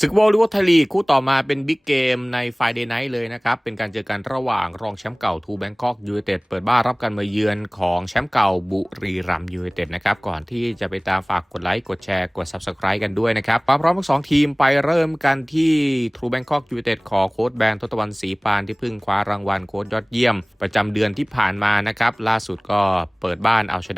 ศึกวอลลีวอไทยลีกคู่ต่อมาเป็นบิ๊กเกมในไฟเดย์ไนท์เลยนะครับ เป็นการเจอกันระหว่างรองแชมป์เก่าทูแบงคอกยูไนเต็ดเปิดบ้านรับการมาเยือนของแชมป์เก่าบุรีรัมยูไนเต็ดนะครับ ก่อนที่จะไปตามฝากกดไลค์ กดแชร์ กด Subscribe กันด้วยนะครับความพร้อมทั้งสองทีมไปเริ่มกันที่ทูแบงคอกยูไนเต็ดขอโค้ดแบนทศวรรณศรีปานที่เพิ่งคว้ารางวัลโค้ดยอดเยี่ยม ประจำเดือนที่ผ่านมานะครับล่าสุดก็เปิดบ้านเอาช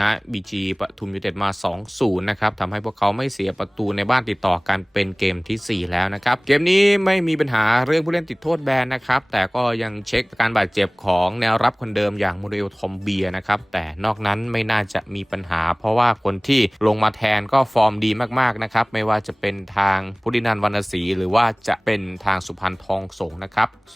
นะบีจีปทุมยูไนเต็ดมา 2-0 นะครับทำให้พวกเขาไม่เสียประตูในบ้านติดต่อกันเป็นเกมทีแล้วนะครับ เกมนี้ไม่มีปัญหาเรื่องผู้เล่นติดโทษแบนนะครับ แต่ก็ยังเช็คการบาดเจ็บของแนวรับคนเดิมอย่างโมเดลทอมเบียนะครับ แต่นอกนั้นไม่น่าจะมีปัญหา เพราะว่าคนที่ลงมาแทนก็ฟอร์มดีมากๆนะครับ ไม่ว่าจะเป็นทางพุทธินันวรรณศรีหรือว่าจะเป็นทางสุพรรณทองสงนะครับ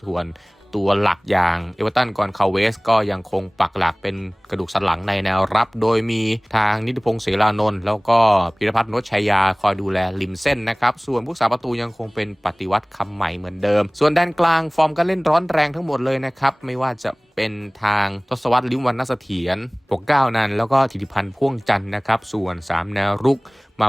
ส่วน ตัวหลักอย่างเอเวอร์ตันกอนคาเวสก็ยังคงปักหลักเป็นกระดูกสันหลังในแนวรับ โดยมีทางนิติพงศ์เสรานนท์แล้วก็พิรพัฒน์นชชัยยาคอยดูแลริมเส้นนะครับ ส่วนผู้สาประตูยังคงเป็นปฏิวัติคำใหม่เหมือนเดิม ส่วนด้านกลางฟอร์มการเล่นร้อนแรงทั้งหมดเลยนะครับ ไม่ว่าจะเป็นทางทศวรรษลิมวันนเสเถียรปกเก้านัน แล้วก็ธิติพันธ์พ่วงจันทร์นะครับ ส่วน 3 แนวรุก มา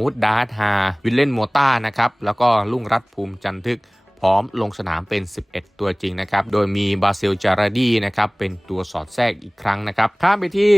มุดดาร์ธาวิลเลนโมต้านะครับ แล้วก็ลุ่งรัตภูมิจันทึก ร้อมลงสนามเป็น 11 ตัวจริงนะครับ โดยมีบาซิลจาราดีนะครับเป็นตัวสอดแทรกอีกครั้งนะครับ ข้ามไปที่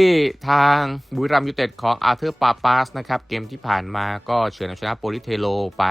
ทางบุรีรัมยูเต็ดของอาร์เธอร์ปาปาสนะครับ เกมที่ผ่านมาก็เฉือนชนะโปลิเทโลไป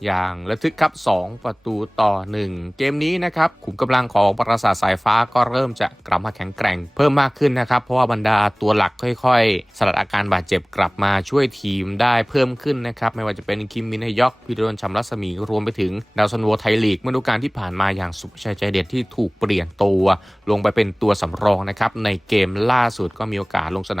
อย่างระทึกครับ 2 ประตูต่อ 1 เกมนี้นะครับขุมกำลังของปราสาทสายฟ้าก็เริ่มจะกลับมาแข็งแกร่งเพิ่มมากขึ้นนะครับ เพราะว่าบรรดาตัวหลักค่อยๆ สลัดอาการบาดเจ็บกลับมาช่วยทีมได้เพิ่มขึ้นนะครับไม่ว่าจะเป็นคิมมินายอกพิรดลชำรัศมีรวมไปถึงดาวซันโวไทยลีกฤดูกาลที่ผ่านมาอย่างสุภชัยใจเด็ดที่ถูกเปลี่ยนตัวลงไปเป็นตัวสำรองนะครับในเกมล่าสุดก็มีโอกาสลงสน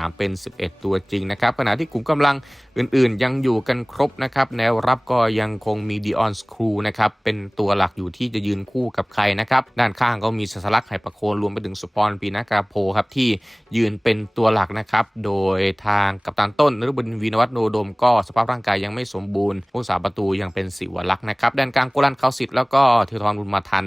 ามเป็น 11 ตัวจริงนะครับขณะที่กลุ่มกำลังอื่นๆ ยังอยู่กันครบนะครับแนวรับก็ยังคงมีดิออนสครูนะครับเป็นตัวหลักอยู่ที่จะยืนคู่กับใครนะครับด้านข้างก็มีสัสลักไหประโคนรวมไปถึงสปอนปีนากาโพครับที่ยืนเป็นตัวหลักนะครับโดยทางกัปตันต้นนฤบดินวีนวัฒน์โนโดมก็สภาพร่างกายยังไม่สมบูรณ์ผู้สาประตูยังเป็นสิวลักษณ์นะครับด้านกลางโกลันเขาสิทธิ์แล้วก็เทวทรบุญมาทัน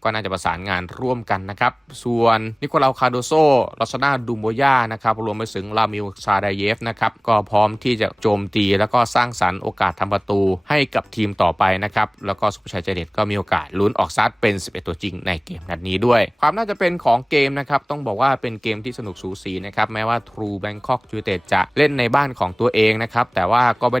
ก็น่าจะประสานงานร่วมกันนะครับ ส่วนนิโคลาคาโดโซลอสนาดูโมยานะครับรวมไปถึงลามิลซาดาเยฟนะครับก็พร้อมที่จะโจมตีแล้วก็สร้างสรรค์โอกาสทำประตูให้กับทีมต่อไปนะครับแล้วก็สุภชัยใจเด็ดก็มีโอกาสลุ้นออกซัดเป็น 11 ตัวจริงในเกมนัดนี้ด้วย ความน่าจะเป็นของเกมนะครับต้องบอกว่าเป็นเกมที่สนุกสูสีนะครับแม้ว่าทรูแบงคอกยูเต็ดจะเล่นในบ้านของตัวเองนะครับแต่ว่าก็ไม่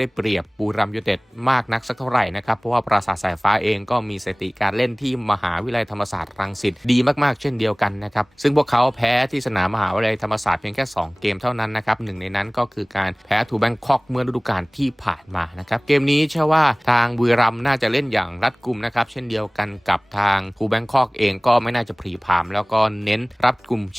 ได้เปรียบบูรัมยูเต็ดมากนักสักเท่าไหร่นะครับเพราะว่าปราสาทสายฟ้าเองก็มีสถิติการเล่นที่มหาวิทยาลัยธรรมศาสตร์รังสิตดีมากๆ เช่นเดียวกันนะครับ ซึ่งพวกเขาแพ้ที่สนามมหาวิทยาลัยธรรมศาสตร์เพียงแค่ 2 เกมเท่านั้นนะครับหนึ่งในนั้นก็คือการแพ้ทูแบงคอกเมื่อฤดูกาลที่ผ่านมานะครับเกมนี้เชื่อว่าทางบุรีรัมย์น่าจะเล่นอย่างรัดกุมนะครับเช่นเดียวกันกับทางทูแบงคอกเองก็ไม่น่าจะผีผาม แล้วก็เน้นรับกลุ่มเ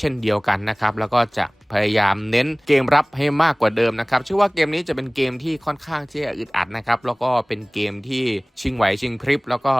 ช่นเดียวกันนะครับแล้วก็จะ พยายามเน้นเกมรับให้มากกว่าเดิมนะครับเชื่อว่าเกมนี้จะเป็นเกมที่ค่อนข้างที่จะอึดอัดนะครับแล้วก็เป็นเกมที่ชิงไหวชิงพริบ แล้วก็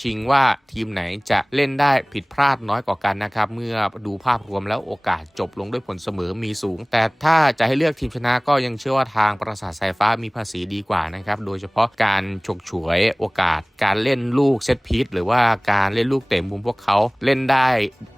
ชิงว่าทีมไหนจะเล่นได้ผิดพลาดน้อยกว่ากันนะครับเมื่อดูภาพรวมแล้วโอกาสจบลงด้วยผลเสมอมีสูง แต่ถ้าจะให้เลือกทีมชนะก็ยังเชื่อว่าทางประสาทสายฟ้ามีภาษีดีกว่านะครับโดยเฉพาะการฉกฉวยโอกาสการเล่นลูกเซตพีทหรือว่าการเล่นลูกเตะมุมพวกเขาเล่นได้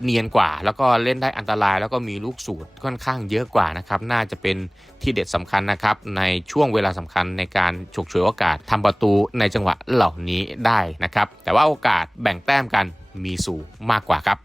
เนียนกว่า แล้วก็เล่นได้อันตราย แล้วก็มีลูกสูตรค่อนข้างเยอะกว่านะครับน่าจะเป็นที่เด็ดสำคัญนะครับในช่วงเวลาสำคัญในการฉกฉวยโอกาสทำประตูในจังหวะเหล่านี้ได้นะครับแต่ว่าโอกาสแบ่งแต้มกันมีสูงมากกว่าครับ